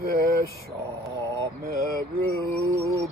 ושומרו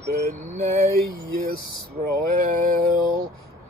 בני ישראל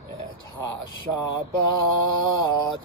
את השבת,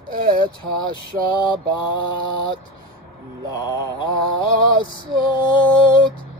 את השבת, לעשות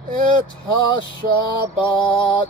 את השבת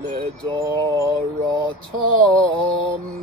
לדורותם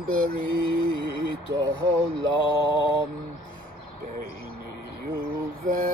ברית העולם. ביני ובין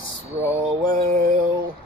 Yisroel,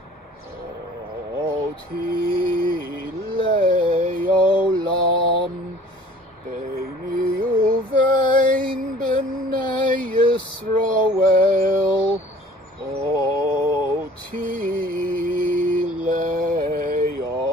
oti leolam, beini uvein b'nei Yisroel, oti leolam,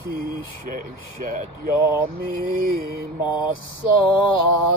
ki sheishet yamim asa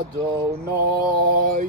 Adonai,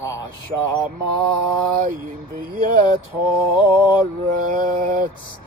השמיים ואת הארץ,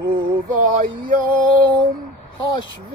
וביום השביעי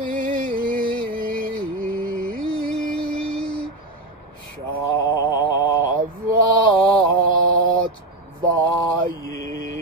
שבת וינפש.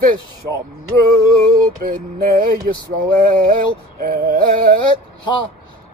ושמרו בני ישראל את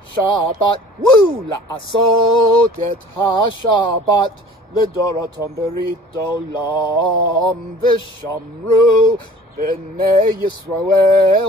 השבת, וו לעשות את השבת לדורותם ברית עולם, ושמרו בני ישראל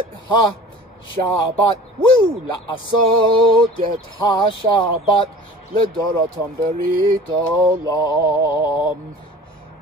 את השבת, וו לעשות את השבת לדורותם ברית עולם.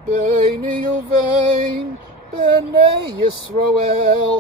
ביני ובין בני ישראל,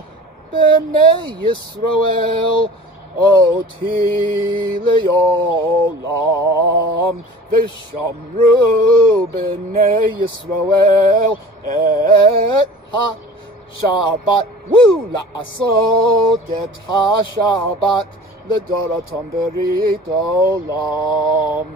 בני ישראל, Otile Olam Vishamru B'nei Yisrael Et Ha Shabbat Woo La'asot Et Ha Shabbat L'doratam Berit Olam.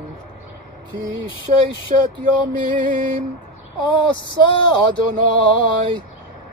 Ki Sheshet Yomim Asa Adonai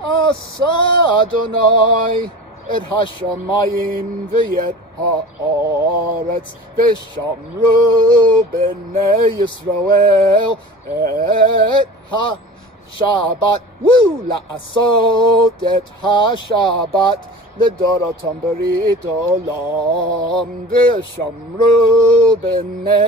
Asa Adonai את השמיים ואת הארץ, ושמרו בני ישראל את השבת, וו לעשות את השבת לדורותם ברית עולם, ושמרו בני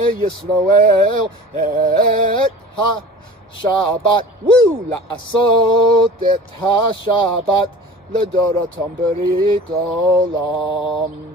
ישראל את השבת, וו לעשות את השבת לדורותם ברית עולם.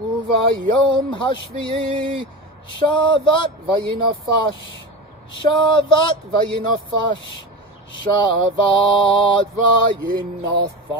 וביום השביעי שבת וינפש, שבת וינפש, שבת וינפש,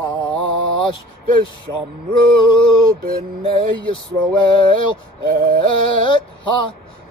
ושמרו בני ישראל את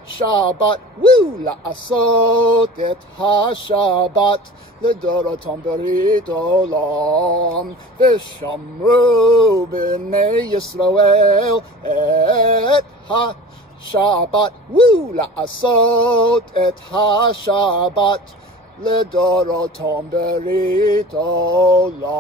השבת, וו לעשות את השבת לדורותם ברית עולם, ושמרו בני ישראל את השבת, וו לעשות את השבת לדורותם ברית עולם.